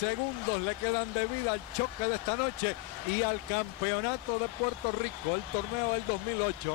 segundos le quedan de vida al choque de esta noche y al campeonato de Puerto Rico, el torneo del 2008.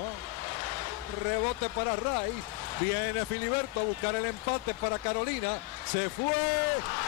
Rebote para Rice. Viene Filiberto a buscar el empate para Carolina. Se fue.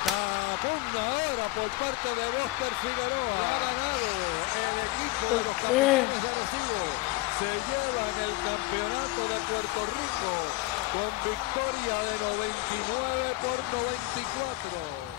Tapón ahora por parte de Buster Figueroa. Ha ganado el equipo de los campeones de Arecibo. Se llevan el campeonato de Puerto Rico con victoria de 99 por 94.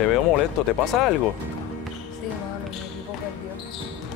Te veo molesto, ¿te pasa algo? Sí, mano, mi equipo perdió.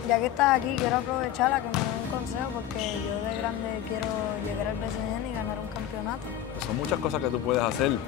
Ya que estás aquí, quiero aprovechar a que me des un consejo porque yo de grande quiero llegar al BCN y ganar un campeonato. Son muchas cosas que tú puedes hacer.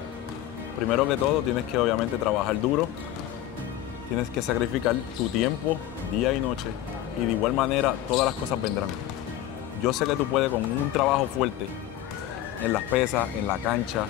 Primero que todo, tienes que obviamente trabajar duro, tienes que sacrificar tu tiempo día y noche y de igual manera todas las cosas vendrán. Yo sé que tú puedes con un trabajo fuerte en las pesas, en la cancha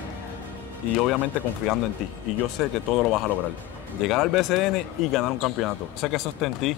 y obviamente confiando en ti. Y yo sé que todo lo vas a lograr. Llegar al BCN y ganar un campeonato. Sé que eso está en ti.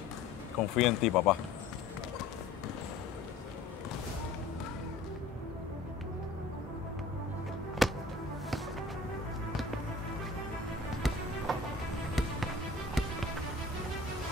Confía en ti, papá.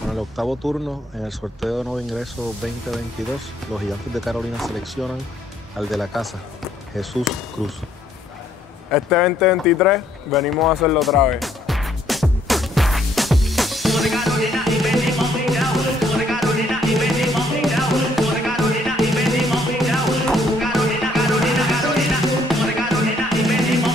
Con el octavo turno en el sorteo de nuevo ingreso 2022, los gigantes de Carolina seleccionan al de la casa, Jesús Cruz. Este 2023 venimos a hacerlo otra vez.